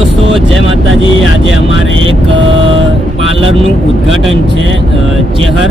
દોસ્તો, જય માતાજી. આજે અમારે એક પાર્લરનું ઉદ્ઘાટન છે ચેહર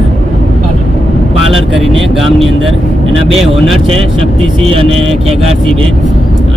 પાર્લર કરીને ગામની અંદર. એના બે ઓનર છે, શક્તિસિંહ અને કેગારસિંહ બે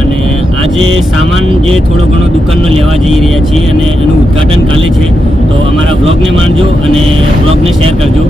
અને આજે સામાન જે થોડો ઘણો દુકાનનો લેવા જઈ રહ્યા છીએ અને એનું ઉદ્ઘાટન કાલે છે. તો અમારા વ્લોગને માણજો અને વ્લોગને શેર કરજો.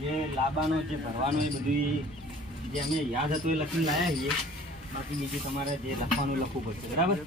જે લાબાનો જે ભરવાનો એ બધું જે અમે યાદ હતું એ લખીને લાયા છીએ. બાકી બીજું તમારે જે લખવાનું લખવું પડશે, બરાબર?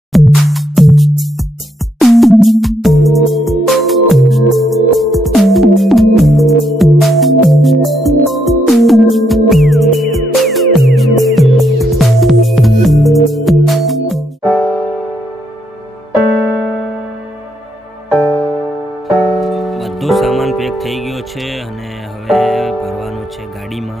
બધો સામાન પેક થઈ ગયો છે અને હવે ભરવાનો છે ગાડીમાં.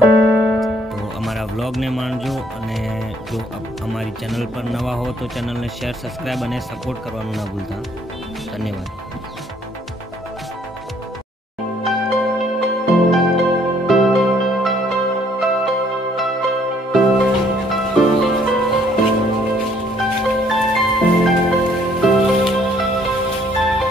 તો અમારા વ્લોગને માણજો અને જો અમારી ચેનલ પર નવા હો તો ચેનલને શેર સબસ્ક્રાઈબ અને સપોર્ટ કરવાનું ના ભૂલતા. ધન્યવાદ.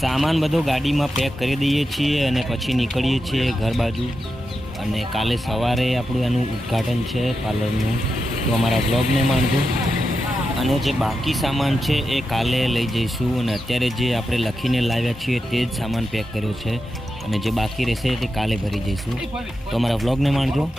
સામાન બધો ગાડીમાં પેક કરી દઈએ છીએ અને પછી નીકળીએ છીએ ઘર બાજુ. અને કાલે સવારે આપણું એનું ઉદ્ઘાટન છે પાર્લરનું. તો અમારા બ્લોગને માણજો. અને જે બાકી સામાન છે એ કાલે લઈ જઈશું. અને અત્યારે જે આપણે લખીને લાવ્યા છીએ તે જ સામાન પેક કર્યો છે. અને જે બાકી રહેશે તે કાલે ભરી જઈશું. તો અમારા વ્લોગને માણજો.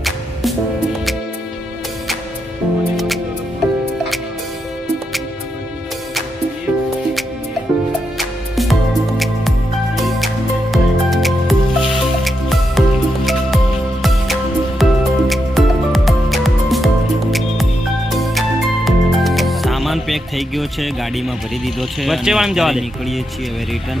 સામાન પેક થઈ ગયો છે ગાડીમાં ભરી દીધો છે વચ્ચે જવા નીકળીએ છીએ હવે રિટર્ન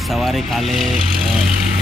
સવારે કાલે અ,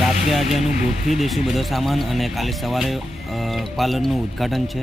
રાત્રે આજે એનું ગોઠવી દઈશું બધો સામાન અને કાલે સવારે અ, પાર્લરનું ઉદ્ઘાટન છે.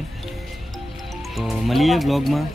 તો મળીએ બ્લોગમાં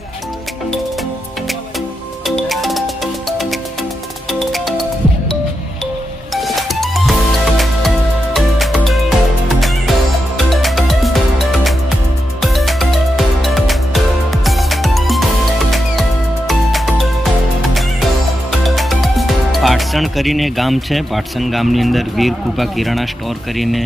પાટસણ કરીને ગામ છે. પાટસણ ગામની અંદર વીર કૃપા કિરાણા સ્ટોર કરીને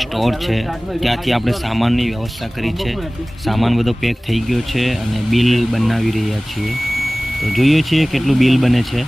સ્ટોર છે. ત્યાંથી આપણે સામાનની વ્યવસ્થા કરી છે. સામાન બધો પેક થઈ ગયો છે અને બિલ બનાવી રહ્યા છીએ. તો જોઈએ છીએ કેટલું બિલ બને છે.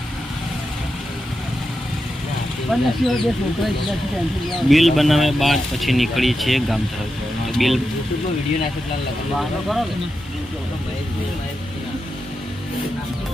બિલ બનાવ્યા બાદ પછી નીકળી છે ગામ તરફ. બિલ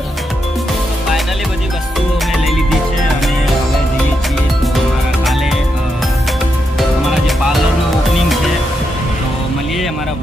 ફાઇનલી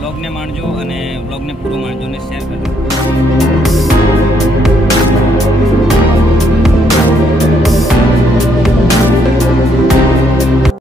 બ્લોગને માણજો અને બ્લોગને પૂરું માણજો અને શેર કરજો